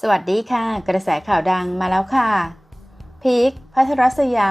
สวัสดีค่ะ กระแสข่าวดังมาแล้วค่ะ พีคพัทรัสยา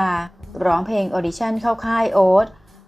ร้องเพลงออดิชั่นเข้าค่ายโอ๊ต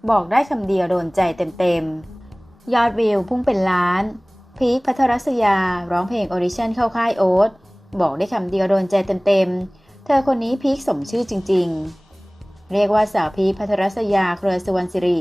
บอกได้คำเดียวโดนใจเต็มๆ ยอดวิวพุ่งเป็นล้าน พีคพัทรัสยา ร้องเพลงออดิชั่นเข้าค่ายโอ๊ตบอกได้คำเดียวโดนใจเต็มๆ เธอคนนี้พีคสมชื่อจริงๆ เรียกว่าสาวพีคพัทรัสยาเครือสุวรรณสิริ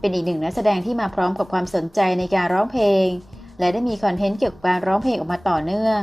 เป็นอีกหนึ่งนักแสดงที่มาพร้อมกับความสนใจในการร้องเพลง และได้มีคอนเทนต์เกี่ยวกับการร้องเพลงออกมาต่อเนื่อง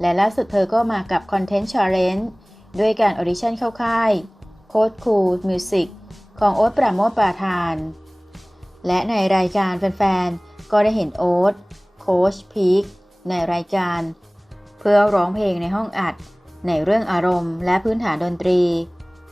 และล่าสุดเธอก็มากับคอนเทนต์ชาเลนจ์ด้วยการออดิชั่นเข้าค่ายโค้ดคูลมิวสิกของโอ๊ตปราโมทปราทาน และในรายการแฟนๆ ก็ได้เห็นโอ๊ตโค้ชพีคในรายการ เพื่อร้องเพลงในห้องอัด ในเรื่องอารมณ์ และพื้นฐานดนตรี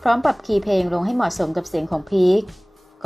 พร้อมปรับคีย์เพลงลงให้เหมาะสมกับเสียงของพีค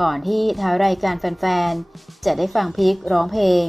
ก่อนที่ท้ายรายการแฟนๆ จะได้ฟังพีคร้องเพลง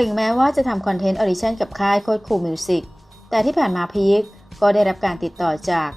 ถึงแม้ว่าจะทำคอนเทนต์ออดิชั่นกับค่ายโคดคูมิวสิกแต่ที่ผ่านมาพีคก็ได้รับการติดต่อจาก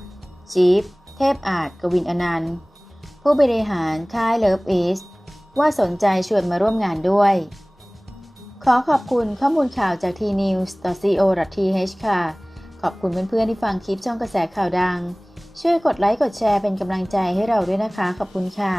จีฟเทพอาจกวินอนันต์ ผู้บริหารค่ายเลิฟอีสว่าสนใจชวนมาร่วมงานด้วย ขอขอบคุณข้อมูลข่าวจาก tnews.co.th ค่ะ ขอบคุณเพื่อนๆที่ฟังคลิปช่องกระแสข่าวดัง ช่วยกดไลค์กดแชร์เป็นกำลังใจให้เราด้วยนะคะ ขอบคุณค่ะ